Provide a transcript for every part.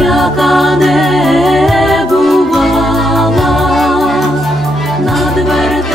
яка не бувала над вертепом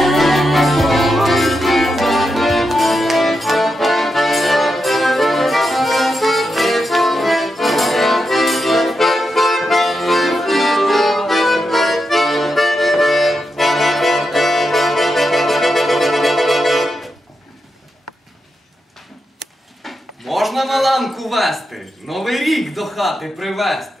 Можна маланку вести, новий рік до хати привезти.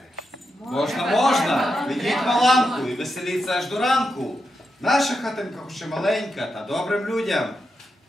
Можна, можна. Ведіть маланку і веселіться аж до ранку. Наша хатинка хоч і маленька, та добрим людям.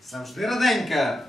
Завжди раденька.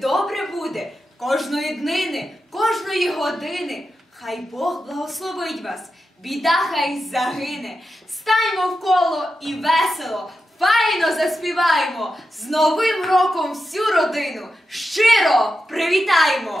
Добре буде. Кожної днини, кожної години. Хай Бог благословить вас, біда хай загине. Стаймо в коло і весело, файно заспіваємо. З Новим роком всю родину щиро привітаємо!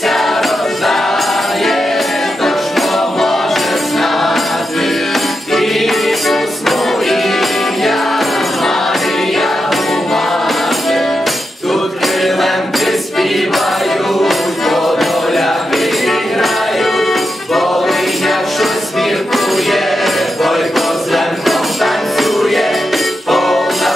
Żeby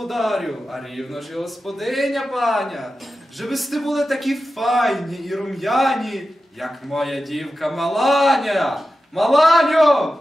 господарю, а рівно ж і господиня паня. Żeby сте були такі файні і рум'яні, як моя дівка Маланя. Маланю!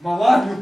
Маланю!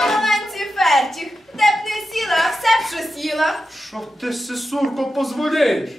Маленці фертіх, де б не сіла, а все б що сіла. Що ти, сесурко, позволиш?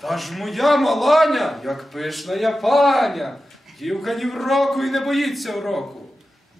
Та ж моя Маланя, як пишна я паня. Дівка ні в року і не боїться уроку.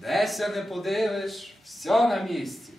Деся не подивиш, все на місці.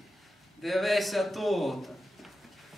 Дивися тут.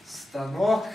Станок,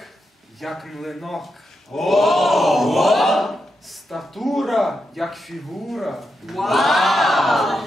як млинок. Ого! Статура, як фігура. Вау!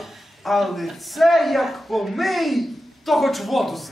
А лице, як помий, то хоч воду з.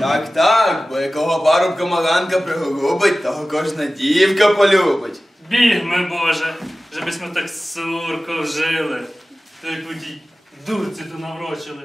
Так, так, бо якого парубка маланка приголубить, того кожна дівка полюбить. Бігме, Боже, щоб ми так сурко жили. Та яку тій дурці ту наврочили.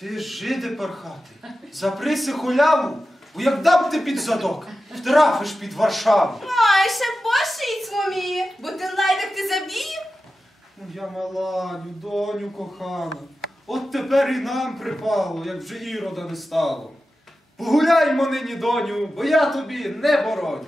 Ти жиде пархати, заприси хуляву, бо як дам ти під задок, втрафиш під Варшаву. Ой, ще бошиць вміє, бо ти лайдак ти забіє. Ну, Я маланю, доню кохана, от тепер і нам припало, як вже ірода не стало. Погуляймо нині, доню, бо я тобі не бороню.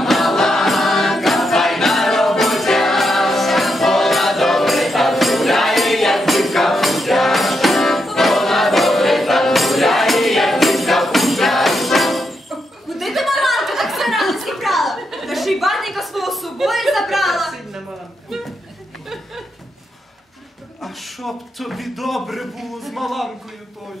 Щоб тобі добре було з маланкою тою.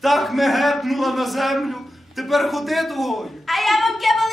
Так ми гепнула на землю, тепер ходи двою. А я вам кебали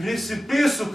Заприси писок,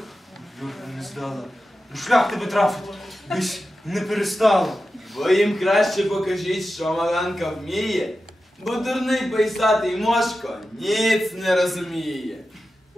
Юрка не здала. У шлях тебе трафить, бись не перестала. Ви їм краще покажіть, що маланка вміє, бо дурний пейсатий мошко ніц не розуміє.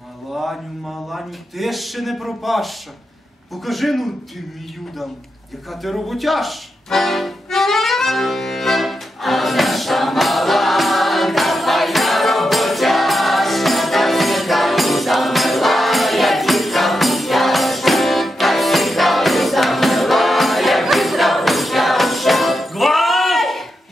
Маланю, маланю, ти ще не пропаща. Покажи ну тим юдам, яка ти роботяща,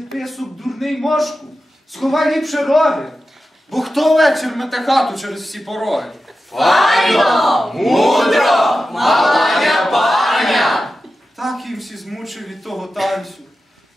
писок, дурний мошку, сховай ліпше роги. Бо хто вечір мете хату через всі пороги? Файно, мудро, малая паня. Так їм всі змучив від того танцю.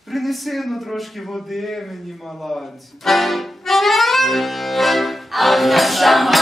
Принеси ну трошки води мені, маланці. Зирмуй,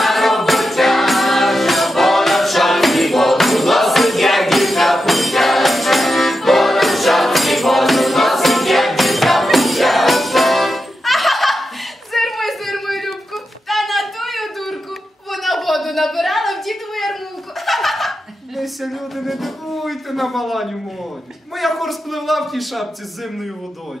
Леся, люди, не дивуйте на маланю моді. Моя хор спливла в тій шапці з зимною водою.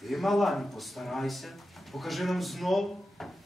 Ти, маланю, постарайся, покажи нам знов,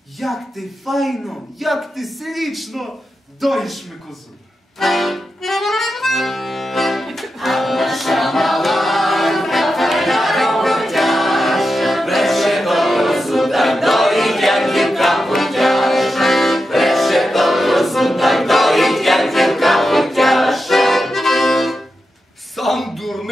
як ти файно, як ти слічно доїш ми козу.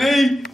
Дурний,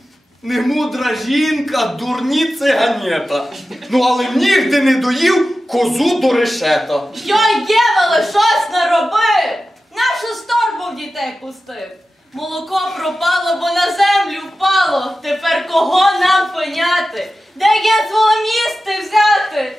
немудра жінка, дурні циганета. Ну але нігде не доїв козу до решета. Йой, дєвеле, щось наробив! Нашу сторбу в дітей пустив. Молоко пропало, бо на землю впало. Тепер кого нам пеняти? Де є місце взяти?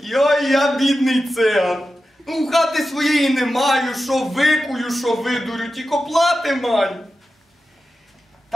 Йой, я бідний циган. Ну, хати своєї не маю, що викую, що видурю, тільки плати маю.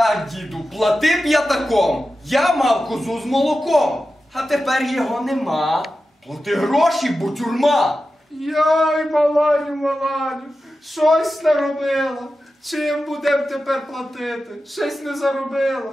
Так, діду, плати п'ятаком. Я мав козу з молоком, а тепер його нема. Плати гроші, бо тюрма. Яй, маланю, маланю, щось наробила. Чим будем тепер платити? Щось не заробила.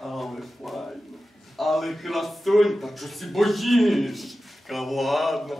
Але файно, але красунь, так що си боїш. Та ладно.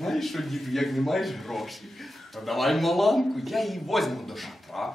Знаєш що, діду, як не маєш грошей, то давай маланку, я її возьму до шатра,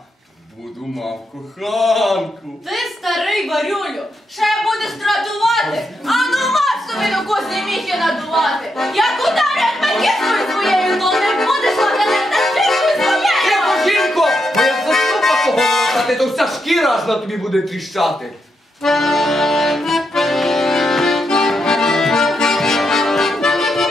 буду мав коханку. Ти старий варюлю, ще будеш стратувати, а ну мав собі до козні міхи надувати. Як ударять макіткою своєю, то не будеш ладити тачкою своєю. Тихо, жінко, бо як заступа поголосати, то вся шкіра аж на тобі буде тріщати.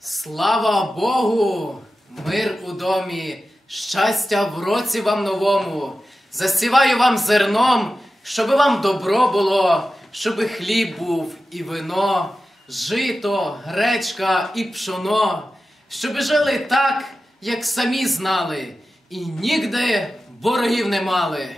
Слава Богу! Мир у домі, щастя в році вам новому. Засіваю вам зерном, щоби вам добро було, щоби хліб був і вино, жито, гречка і пшоно, щоби жили так, як самі знали, і нігде ворогів не мали.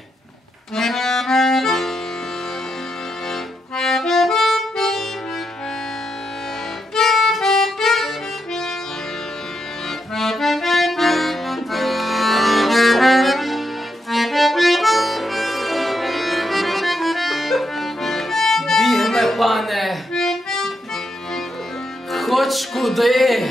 Хоч куди,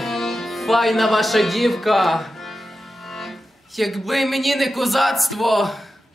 файна ваша дівка. Якби мені не козацтво,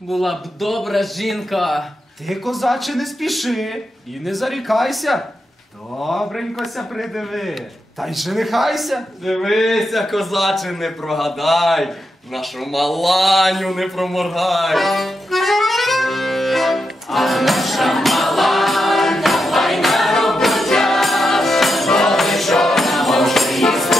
була б добра жінка. Ти, козаче, не спіши і не зарікайся. Добренькося придиви. Та й женихайся. Дивися, козаче, не прогадай, нашу маланю не проморгай.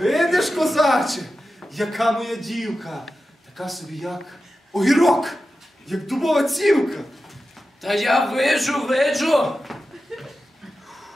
Видиш, козаче, яка моя дівка, така собі як огірок, як дубова цівка. Та я виджу, виджу.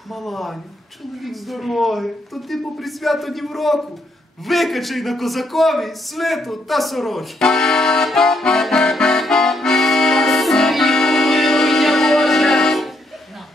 Маланю, чоловік з дороги, то ти попри свято ні в року. Викачай на козакові свиту та сорочку.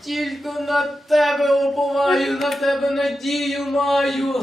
Тільки на тебе уповаю, на тебе надію маю.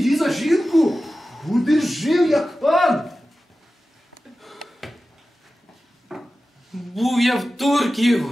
Я в турків,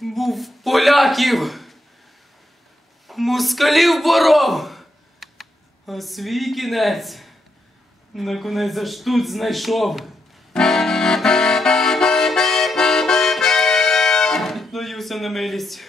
був в поляків, москалів боров, а свій кінець на конець аж тут знайшов. Наївся на милість.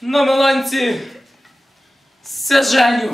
На меланці сяженю.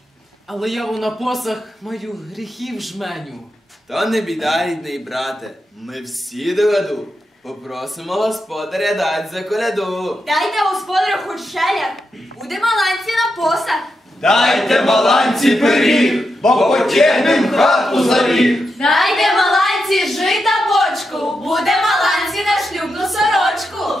Але я у напосах маю гріхів жменю. То не біда, рідний брате, ми всі доведу. Попросимо господаря дать за коляду. Дайте господарю хоч шеляк, буде маланці на посах. Дайте маланці пиріг, бо потягнем хату за ріг. Дайте маланці жита бочку, буде маланці на шлюбну сорочку.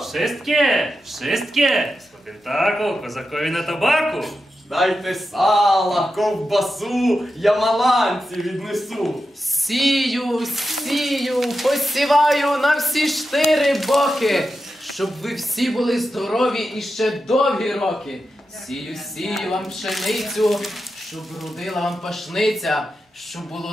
Wszystkie, wszystkie! Спокентаку, козакові на табаку. Дайте сала, ковбасу, я маланці віднесу. Сію, сію, посіваю на всі штири боки, щоб ви всі були здорові і ще довгі роки. Сію, сію вам пшеницю, щоб родила вам пашниця, щоб було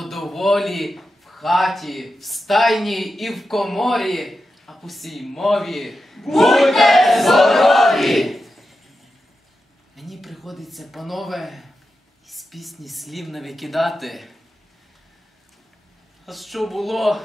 доволі в хаті, в стайні і в коморі, а по сій мові. Будьте здорові! Мені приходиться, панове, із пісні слів не викидати. А що було,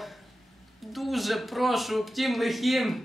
дуже прошу б тім лихим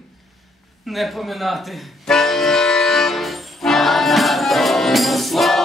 не поминати. Христос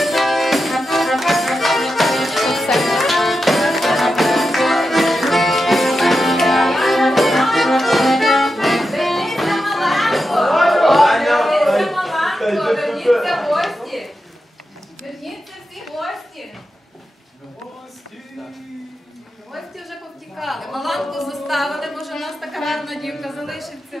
гарна дівка залишиться.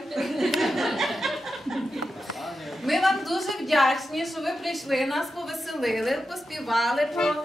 Ми вам дуже вдячні, що ви прийшли, нас повеселили, поспівали, по,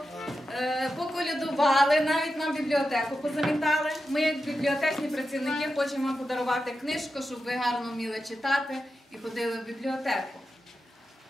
е, поколядували, навіть нам бібліотеку позамітали. Ми, як бібліотечні працівники, хочемо вам подарувати книжку, щоб ви гарно вміли читати і ходили в бібліотеку.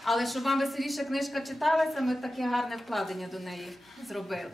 Але щоб вам веселіше книжка читалася, ми таке гарне вкладення до неї зробили.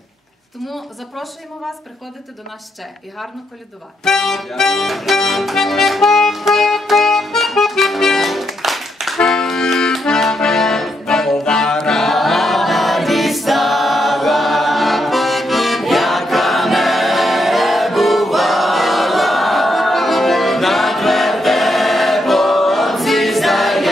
Тому запрошуємо вас приходити до нас ще і гарно колядувати.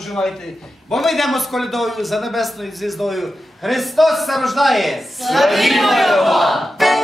Проживайте, бо ми йдемо з колядою за небесною звіздою. Христос зарождає! рождає! Славімо Його!